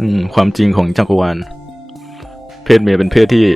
อืม ความจริงของจักรวาล เพศเมียเป็นเพศที่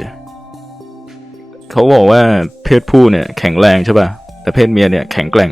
เขาบอกว่าเพศผู้เนี่ย แข็งแรงใช่ป่ะ แต่เพศเมียเนี่ยแข็งแกร่ง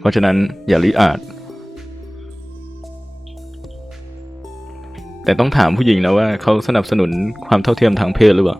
เพราะฉะนั้นอย่าลิอาจ แต่ต้องถามผู้หญิงนะว่าเขาสนับสนุนความเท่าเทียมทางเพศหรือเปล่า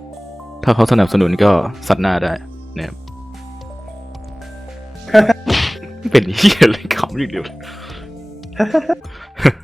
ถ้าเขาสนับสนุนก็สัตว์หน้าได้ เนี่ย เป็นเฮียอะไรขำอย่างเดียวเ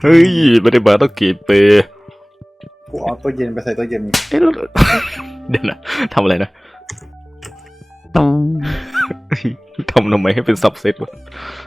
ฮ้ยไม่ได้มาต้องกีบเปย์กูเอาตัวเย็นไปใส่ตัวเย็นเอ๊ะแล้วเดี๋ยวนะทำอะไรนะทำทำไมให้เป็นซับเซตวะ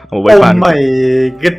เอาไว้โอ้ผ่านไม่กึด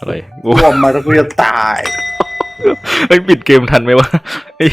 อะไรโอ้รวมมาแล้วกูจะตายเฮ้ยปิดเกมทันไหมวะเอ้ย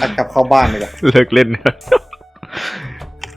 อัดกลับเข้าบ้านเลยกันเลิกเล่น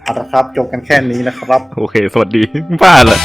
เอาละครับจบกันแค่นี้นะครับ โอเค สวัสดีบ้าเหรอ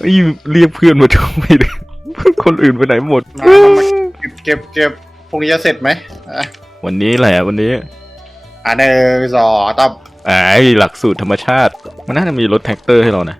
ไอ้ยเรียกเพื่อนมาช่วยดิคนอื่นไปไหนหมด มามาเก็บเก็บเก็บพรุ่งนี้จะเสร็จไหมอะวันนี้แหละวันนี้อะหนึ่งสองตับไอ้หลักสูตรธรรมชาติ มันน่าจะมีรถแท็กเตอร์ให้เรานะ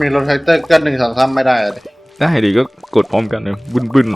มีรถแท็กเตอร์ก็หนึ่งสองสามไม่ได้อะดิได้ดีก็กดพร้อมกันนะบึ้นบึ้น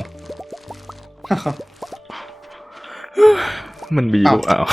มันมีอยู่อ้าว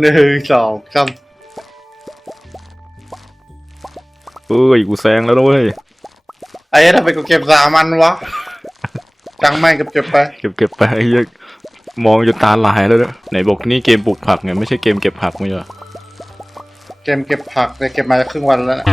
หนึ่งสองสาม เอ้ยกูแซงแล้วนะเว้ยไอ้ทำไมกูเก็บสามอันวะจังไม่เก็บเก็บไป เก็บเก็บไปไอ้เหี้ยมองจนตาลายแล้วเนี่ยไหนบอกนี่เกมปลูกผักไงไม่ใช่เกมเก็บผักไม่ใช่เหรอเกมเก็บผักเลยเก็บมาครึ่งวันแล้วนะ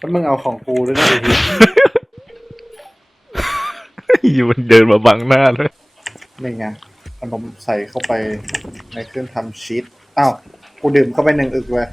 ก็มึงเอาของกูด้วยนะไอ้เหี้ยอยู่มันเดินมาบังหน้าเลยนี่ไงขนมใส่เข้าไปในเครื่องทำชีสอ้าว กูดื่มเข้าไปหนึ่งอึกเลย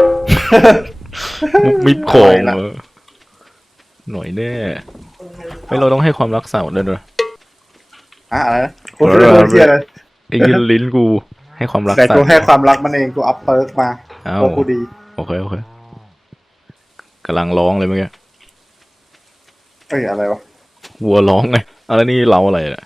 มุกมิดของหน่อยละ เออหน่อยแน่ไอ้ยเราต้องให้ความรักสาวด้วยนะอะอะไรนะกูไม่รู้เที่ยอะไรไอ้ยินลิ้นกูให้ความรักแต่สาวกูให้ความรักมันเองกูอัพเปิร์กมาเอ้าตัวกูดี โอเคโอเคกำลังร้องเลยเมื่อกี้เอ้ยอะไรวะ วัวร้องไงอะไรนี่เราอะไรน่ะ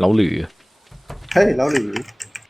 เราหรือเฮ้ยแล้วหรือ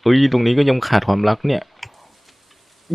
เฮ้ยตรงนี้ก็ยังขาดความรักเนี่ย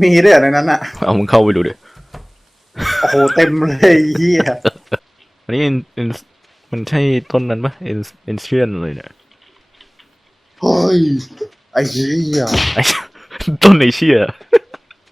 มีด้วยเหรอในนั้นอะ เอามึงเข้าไปดูดิโอ้โหเต็มเลยเฮียอันนี้ in- in- มันใช่ต้นนั้นปะเอ็นเอ็นเชียนเลยเนี่ยเฮ้ยไอ้เฮียไอ้ ต้นไอเชีย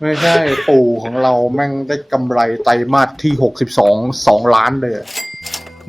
ไม่ใช่ปู่ของเราแม่งได้กำไรไตรมาสที่หกสิบสองสองล้านเลยอะ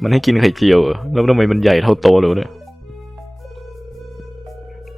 มันให้กินไข่เจียวเหรอแล้วทำไมมันใหญ่เท่าโตเลยวะเนี่ย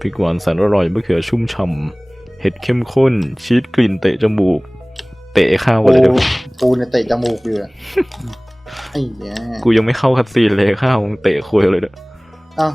พริกหวานแสนอร่อยมะเขือชุ่มฉ่ำ เห็ดเข้มข้น ชีสกลิ่นเตะจมูก เตะข้าวอะไรปูเดี๋ยวปูเนี่ยเตะจมูกอยู่อะไอ้เนี้ยกูยังไม่เข้าคัดซีนเลยข้าวมึงเตะคุยเลยเนี่ยอ้าว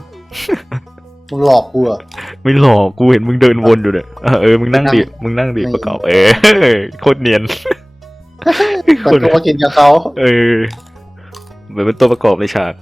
มึงหลอกกูเหรอะไม่หลอกกูเห็นมึงเดินวนอยู่เนี่ยเออเออมึงนั่งดิมึงนั่งดิไม่ประกอบ เออโคตรเนียนแต่กูว่ากินกับเขาเออเหมือนเป็นตัวประกอบในฉาก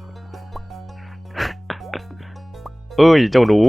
เอ้ยเจ้าหนู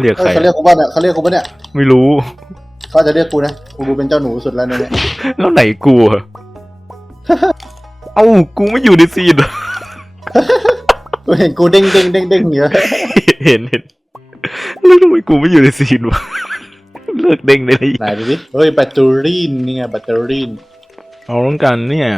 เรียกเอ้ใครยเขาเรียกกูว่าเนี่ยเขาเรียกกูว่าเนี่ยไม่รู้เขาจะเรียกกูนะกูดูเป็นเจ้าหนูสุดแล้วในเนี่ยแล้วไหนกูอะเอ้ากูไม่อยู่ในซีนเหรอกูเห็นกูเด้งเด้งเด้งเด้งเยอะเห็นเห็นแล้วทำไมกูไม่อยู่ในซีนวะเลิกเด้งได้เลยไหนดูดิเฮ้ยแบตเตอรี่นนี่ไงแบตเตอรี่นเราต้องการเนี่ย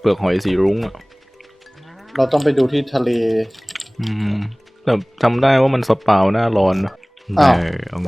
เปลือกหอยสีรุ้งอะเราต้องไปดูที่ทะเล อืมแต่จำได้ว่ามันสปาวหน้าร้อนนะอ้าว เออเอา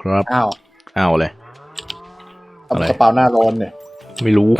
ครับอ้าวเอาเลยเอาอะไรกระเป๋าหน้าร้อนเนี่ย ไม่รู้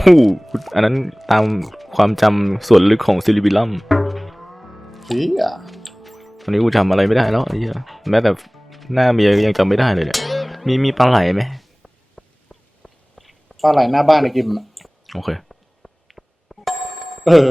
อันนั้นตามความจำส่วนลึกของซิลิบิลัมเฮียตอนนี้กูจำอะไรไม่ได้แล้วไอ้เหี้ยแม้แต่หน้าเมียยังจำไม่ได้เลยเนี่ย มีมีปลาไหลไหมปลาไหลหน้าบ้านไอ้กิมอะโอเค เออ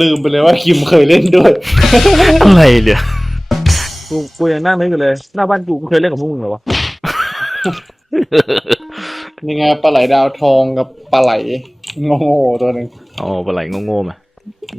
ลืมไปเลยว่ากิมเคยเล่นด้วย อะไรเนี่ย กูกูยังนั่งนึกอยู่เลย หน้าบ้านกูกูเคยเล่นกับพวกมึงเหรอวะนี่ไงปลาไหลดาวทองกับปลาไหลโง่ๆตัวหนึ่งอ๋อปลาไหลโง่ๆมา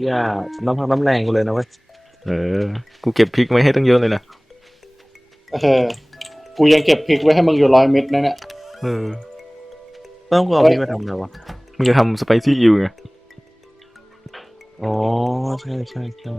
อย่าน้ำพักน้ำแรงกูเลยนะเว้ยเออ กูเก็บพริกไว้ให้ตั้งเยอะเลยนะเออ กูยังเก็บพริกไว้ให้มึงอยู่ร้อยเม็ดนะเนี่ยเออต้องกูเอาพริกมาทำอะไรวะมึงจะทำสไปซี่อิวไงอ๋อใช่ใช่ใช่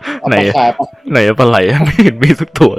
เอา ไหนไปขายปะไหนอะปลาไหลไม่เห็นมีสักตัว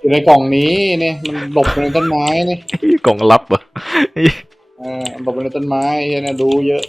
อยู่ในกล่องนี้เนี่ยมันหลบอยู่ในต้นไม้นี่ไอ้กล่องลับเหรอะเออมันบอกเป็นต้นไม้เฮียนะดูเยอะ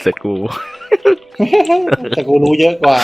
เสร็จกู แต่กูรู้เยอะกว่า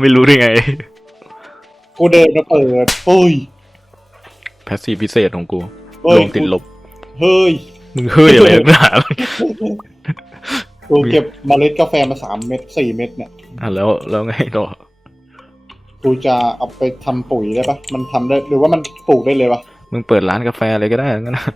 ไม่รู้ได้ไง กูเดินมาเปิดเฮ้ยแพสซีพิเศษของกูเฮ้ลยงติดลบ เฮ้ย มึงเฮ้ยอะไรนักหนา กูเก็บเมล็ดกาแฟมาสามเม็ดสี่เม็ดเนี่ย อะแล้วแล้วไงต่อกูจะเอาไปทำปุ๋ยได้ปะมันทำได้หรือว่ามันปลูกได้เลยปะมึงเปิดร้านกาแฟอะไรก็ได้งั้นนะ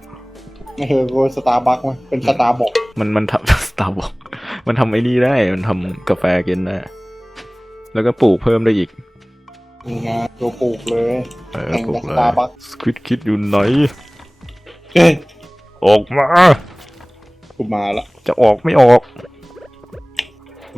เออกูสตาร์บัคมั้ยเป็นสตาร์บอกมันมันทำสตาร์บอกมันทำไอ้นี่ได้มันทำกาแฟกินได้แล้วก็ปลูกเพิ่มได้อีกนี่ไงกูปลูกเลยเออแข่งปลูกับกสเลยตาร์บัคสควิดคิดอยู่ไหนเฮ้ยออกมา กูมาละจะออกไม่ออก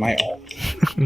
ไม่ออก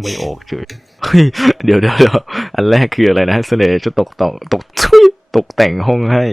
ไม่ออกเฉยเฮ้ยเดี๋ยวเดี๋ยวเดี๋ยวอันแรกคืออะไรนะเสน่ห์จะตกต่อตกทุยตกแต่งห้องให้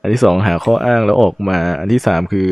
อันที่สองหาข้ออ้างแล้วออกมา อันที่สามคือ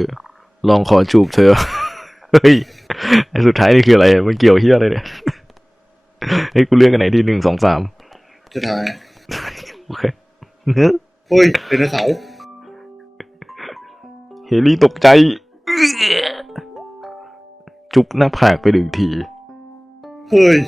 ลองขอจูบเธอเฮ้ยอันสุดท้ายนี่คืออะไรมันเกี่ยวเฮียอะไรเนี่ยเฮ้ยกูเลือกกันไหนที่หนึ่งสองสามสุดท้ายโอเคเนื้อเฮ้ยไดโนเสาร์เฮลี่ตกใจ จุบหน้าผากไปหนึ่งที เฮ้ย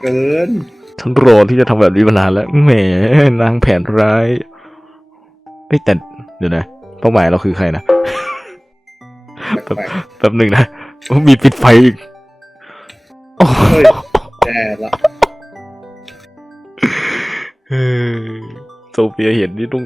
เกิน ฉันรอที่จะทำแบบนี้มานานแล้ว แหม นางแผนร้ายเอ้ยแต่เดี๋ยวนะ เป้าหมายเราคือใครนะแปลกแป๊บหนึ่งนะ มีปิดไฟอีกโอ้ๆเฮ้ยแย่ละเออโซเฟียเห็นนี่ต้อง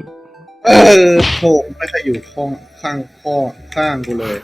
เออโถไม่เคยอยู่ข้องข้างข้อข้างกูเลย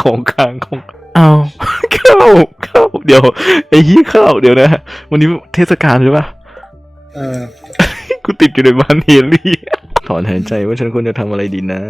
ของกลางของเอาวเข้าเข้าเดี๋ยวไอ้ยี่เข้าเดี๋ยวนะ วันนี้เทศกาลใช่ปะเออกูติดอยู่ในบ้านเฮลี่ถอนหายใจว่าฉันควรจะทำอะไรดีนะ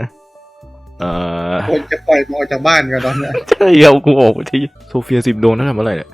เอ่อคนจะปล่อยมึงออกจากบ้านกันตอนเนี้ยใช่เอากูออกไปที่โซเฟียสิบดวงนั่นทำอะไรเนี่ย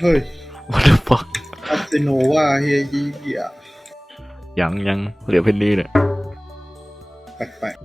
เฮ้ย what the fuck อัสซิโนว่าเฮียยีเหียยังยังเหลือเพนนี่เนี่ย แปลก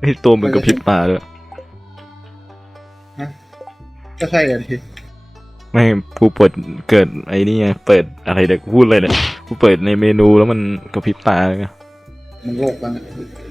ไอ้ตัวมึงกระพริบตาด้วยๆก็ใช่อะทีไม่กูเปิดเกิดไอ้นี่ไงเปิดอะไรเด็กพูดเลยเนี่ยกูเปิดในเมนูแล้วมันกระพริบตาไงมึงโลกแล้วนะ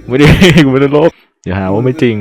ไม่ได้ กูไม่ได้ลบอย่าหาว่าไม่จริง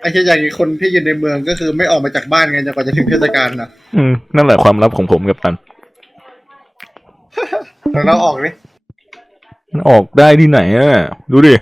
ไอ้เช่นอย่างนี้คนที่อยู่ในเมืองก็คือไม่ออกมาจากบ้านไงจนกว่าจะถึงเทศกาลนะอืมนั่นแหละความลับของผมกับตัน แล้วเราออกเลยมัน ออกได้ที่ไหนอะ ดูดิ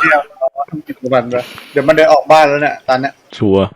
เดี๋ยวเราทำกิจกรรมไปเดี๋ยวมันเดินออกบ้านแล้วเนี่ยตอนเนี้ยชัวร์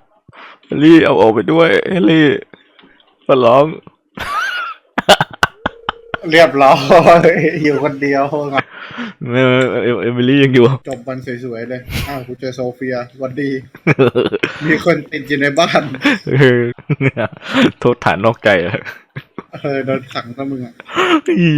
เฮลี่เอาออกไปด้วยเฮลี่มาร้อง เรียบร้อย อยู่คนเดียวไงเออเอเอมิลี่ยังอยู่ จบวันสวยๆเลย อ้าวกูเจอโซเฟียหวันดี มีคนติดอยู่ในบ้าน เออโทษฐานนอกใจอะ เออโดนขังซะมึงอะอี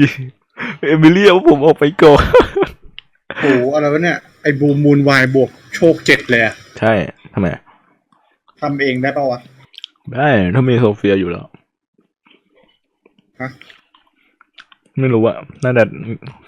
เอมิลี่เอาผมออกไปก่อนโหอะไรวะเนี่ย ไอ้บูมมูนวายบวกโชคเจ็ดเลยอะใช่ทำไมทำเองได้ปะวะ ได้ถ้ามีโซเฟียอยู่แล้วฮะ ไม่รู้อะน่าจะ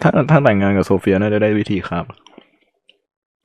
ถ้าถ้าแต่งงานกับโซเฟียน่าจะได้วิธีครับ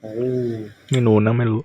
โอ้ ไม่รู้นะไม่รู้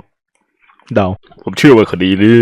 เดา ผมเชื่อว่าคดีนี้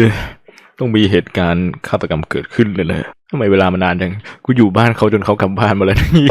ต้องมีเหตุการณ์ฆาตกรรมเกิดขึ้นเลยเลยทำไมเวลามานานจัง กูอยู่บ้านเขาจนเขากลับบ้านมาแล้วนี่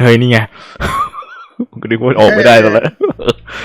เฮ้ยนี่ไง กูนึกว่าออกไม่ได้แล้วแหละ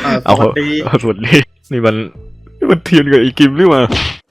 อ่าเอาสวัสดีเอาสวัสดีนี่มันนี่มันเทียนกับไอ้กิมหรือเปล่า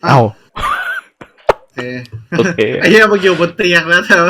เอ้าโอเคโอเคไอ้เหี้ยมาอยู่บนเตียงแล้วเธอ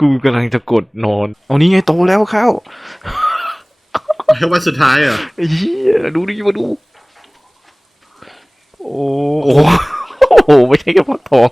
กูกำลังจะกดนอน เอานี่ไงโตแล้วเข้าวันสุดท้ายเหรอไอ้เหี้ยดูดิมาดูโอ้ โอ้โอ้โหไม่ใช่แค่พ่อทอง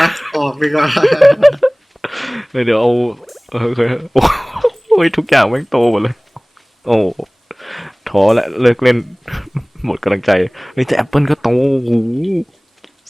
ตัดออกดีกว่าเดี๋ยวเอาเออเคยโอ้โอ้ยทุกอย่างแม่งโตหมดเลย โอ้ท้อละเลิกเล่น หมดกำลังใจเฮ้ยแต่แอปเปิลก็โตโอ้โห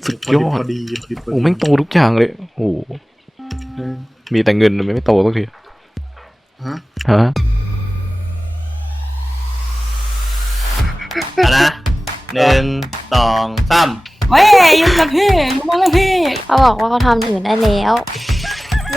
สุดยอพดอดีพอดีพอดีโอ้แม่งโตทุกอย่างเลยโอ้โหเออมีแต่เงินมันไม่โตสักทีฮะฮะเอานะ หนึ่งสองสามเว้ยยุ่งกับพี่ยุ่งกับพี่เขาบอกว่าเขาทำอื่นได้แล้ว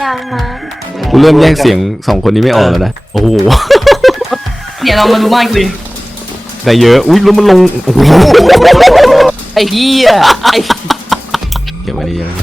ยังมากูเริ่มแยกเสียงสองคนนี้ไม่ออกแล้วนะ โอ้โหเดี๋ยวเรามาดูบ้านกูดิได้เยอะ อุ้ยแล้วมันลงโอ้โหไอ้เหี้ยไอ้เก็บไว้ดีแล้ว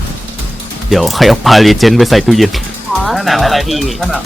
เดี๋ยวใครเอาพาเลเจนไปใส่ตู้เย็นอ๋อหน้าหนาวอะไรพี่หน้าหนาว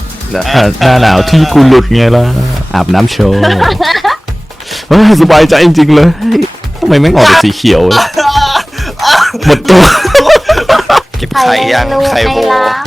หน้าหนาวที่กูหลุดไงล่ะอาบน้ำโชว์เฮ้ยสบายใจจริงๆเลยทำไมแม่งออกแต่สีเขียวเนี่ยหมดตัว เก็บใครไข่ยังรู้ไข่ใครโบล้าว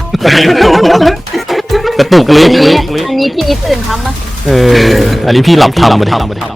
กระตุกเล็อักนนี้อันนี้พี่ตื่นทำปะเออ อันนี้พี่หลับทำมาทำมาทำ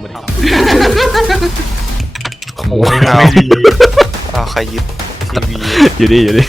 โอ้ยเอาเอาใครยึดทีวีอยู่ดิอยู่ดิ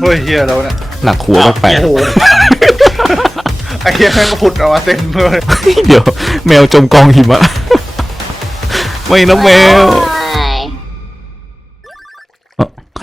เฮ้ยเฮียแล้วเนี่ยหนักหัวแปลกโอ้โหไอ้เฮียแม่งก็ผุดออกมาเต็มเลยๆเดี๋ยว แมวจมกองหิมะ ไม่นะแมวใช่เอ้าใค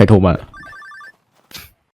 รโทรมา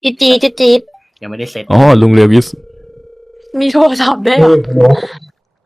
จีจีจีจีดยังไม่ได้เซ็ตอ๋อลุงเลวิส มีโทรศัพท์ด้วย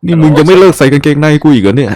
นี่มึงยังไม่เลิกใส่กางเกงในกูอีกเหรอเนี่ย